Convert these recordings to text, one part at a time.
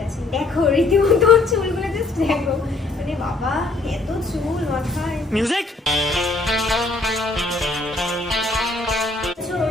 গেছে দেখো রীতিমতো চুলগুলো জাস্ট দেখো। মানে বাবা এত চুল মাথায়। মিউজিক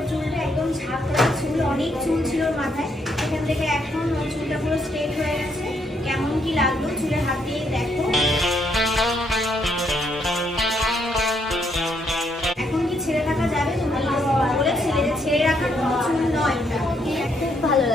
চুলটা একদম ঝাঁকড়া চুল অনেক চুল ছিল মাথায়। এখান থেকে এখন চুলটা পুরো স্ট্রেট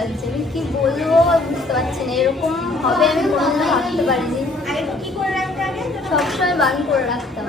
লাগছে আমি কি বলব বুঝতে পারছি না। এরকম হবে আমি কোনোদিনও ভাবতে পারিনি। সবসময় বান করে রাখতাম।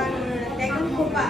একদম খোপা।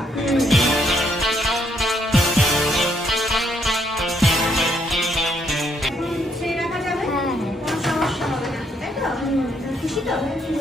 কোনো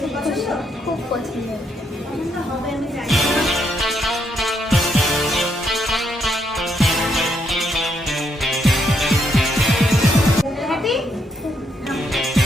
খুব পছন্দ হবে আমি জানি।